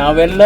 ನಾವೆಲ್ಲ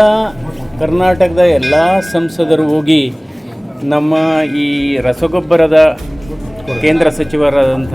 ಕರ್ನಾಟಕದ ಎಲ್ಲ ಸಂಸದರು ಹೋಗಿ ನಮ್ಮ ಈ ರಸಗೊಬ್ಬರದ ಕೇಂದ್ರ ಸಚಿವರಾದಂಥ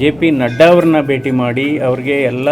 ಜೆ ಪಿ ನಡ್ಡಾ ಅವ್ರನ್ನ ಭೇಟಿ ಮಾಡಿ ಅವ್ರಿಗೆ ಎಲ್ಲ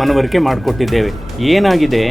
ಮನವರಿಕೆ ಮಾಡಿಕೊಟ್ಟಿದ್ದೇವೆ. ಏನಾಗಿದೆ?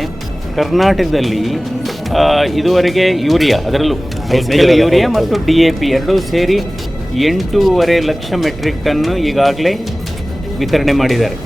ಕರ್ನಾಟಕದಲ್ಲಿ ಇದುವರೆಗೆ ಯೂರಿಯಾ ಅದರಲ್ಲೂ ಯೂರಿಯಾ ಮತ್ತು ಡಿ ಎ ಪಿ ಎರಡೂ ಸೇರಿ ಎಂಟೂವರೆ ಲಕ್ಷ ಮೆಟ್ರಿಕ್ ಟನ್ನು ಈಗಾಗಲೇ ವಿತರಣೆ ಮಾಡಿದ್ದಾರೆ.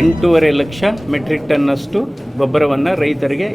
ಎಂಟೂವರೆ ಲಕ್ಷ ಮೆಟ್ರಿಕ್ ಟನ್ನಷ್ಟು ಗೊಬ್ಬರವನ್ನು ರೈತರಿಗೆ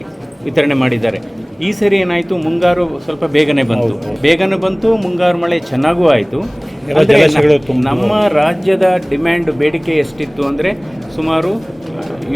ವಿತರಣೆ ಮಾಡಿದ್ದಾರೆ. ಈ ಸರಿ ಏನಾಯಿತು? ಮುಂಗಾರು ಸ್ವಲ್ಪ ಬೇಗನೆ ಬಂತು. ಬೇಗನೆ ಬಂತು ಮುಂಗಾರು ಮಳೆ ಚೆನ್ನಾಗೂ ಆಯಿತು. ನಮ್ಮ ರಾಜ್ಯದ ಡಿಮ್ಯಾಂಡ್ ಬೇಡಿಕೆ ಎಷ್ಟಿತ್ತು ಅಂದರೆ ಸುಮಾರು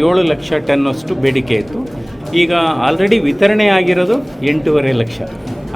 ಏಳು ಲಕ್ಷ ಟನ್ನಷ್ಟು ಬೇಡಿಕೆ ಇತ್ತು. ಈಗ ಆಲ್ರೆಡಿ ವಿತರಣೆ ಆಗಿರೋದು ಎಂಟೂವರೆ ಲಕ್ಷ.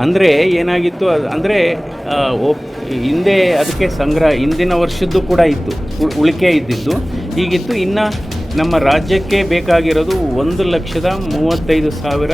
ಅಂದರೆ ಏನಾಗಿತ್ತು? ಅದು ಅಂದರೆ ಹಿಂದೆ ಅದಕ್ಕೆ ಸಂಗ್ರಹ ಹಿಂದಿನ ವರ್ಷದ್ದು ಕೂಡ ಇತ್ತು. ಉಳಿಕೆ ಇದ್ದಿದ್ದು. ಹೀಗಿತ್ತು. ಇನ್ನು ನಮ್ಮ ರಾಜ್ಯಕ್ಕೆ ಬೇಕಾಗಿರೋದು ಒಂದು ಲಕ್ಷದ ಮೂವತ್ತೈದು ಸಾವಿರ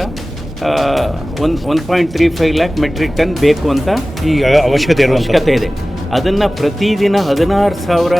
one one point three five lakh metric ton ಬೇಕು ಅಂತ ಈ ಅವಶ್ಯಕತೆ ಅವಶ್ಯಕತೆ ಇದೆ. ಅದನ್ನು ಪ್ರತಿದಿನ ಹದಿನಾರು ಸಾವಿರ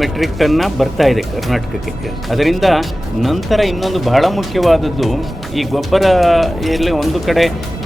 ಮೆಟ್ರಿಕ್ ಟನ್ನ ಬರ್ತಾ ಇದೆ ಕರ್ನಾಟಕಕ್ಕೆ. ಅದರಿಂದ ನಂತರ ಇನ್ನೊಂದು ಬಹಳ ಮುಖ್ಯವಾದದ್ದು ಈ ಗೊಬ್ಬರ ಎಲ್ಲಿ ಒಂದು ಕಡೆ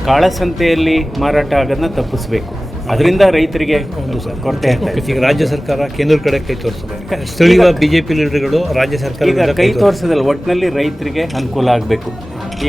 ಕಾಳಸಂತೆಯಲ್ಲಿ ಮಾರಾಟ ಆಗೋದನ್ನ ತಪ್ಪಿಸಬೇಕು. ಅದರಿಂದ ರೈತರಿಗೆ ಒಂದು ಕೊರತೆ ಆಗ್ತದೆ. ಈಗ ರಾಜ್ಯ ಸರ್ಕಾರ ಕೇಂದ್ರ ಕಡೆ ಕೈ ತೋರಿಸಬೇಕು ಸ್ಥಳೀಯ ಬಿಜೆಪಿ ಲೀಡರ್ಗಳು ರಾಜ್ಯ ಸರ್ಕಾರ ಈಗ ಕೈ ತೋರಿಸೋದಲ್ಲ ಒಟ್ಟಿನಲ್ಲಿ ರೈತರಿಗೆ ಅನುಕೂಲ ಆಗಬೇಕು.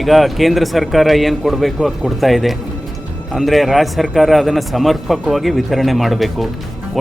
ಈಗ ಕೇಂದ್ರ ಸರ್ಕಾರ ಏನು ಕೊಡಬೇಕು ಅದು ಕೊಡ್ತಾ ಇದೆ. ಅಂದರೆ ರಾಜ್ಯ ಸರ್ಕಾರ ಅದನ್ನು ಸಮರ್ಪಕವಾಗಿ ವಿತರಣೆ ಮಾಡಬೇಕು.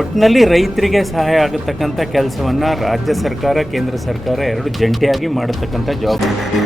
ಒಟ್ಟಿನಲ್ಲಿ ರೈತರಿಗೆ ಸಹಾಯ ಆಗತಕ್ಕಂಥ ಕೆಲಸವನ್ನು ರಾಜ್ಯ ಸರ್ಕಾರ ಕೇಂದ್ರ ಸರ್ಕಾರ ಎರಡು ಜಂಟಿಯಾಗಿ ಮಾಡತಕ್ಕಂಥ ಜವಾಬ್ದಾರಿ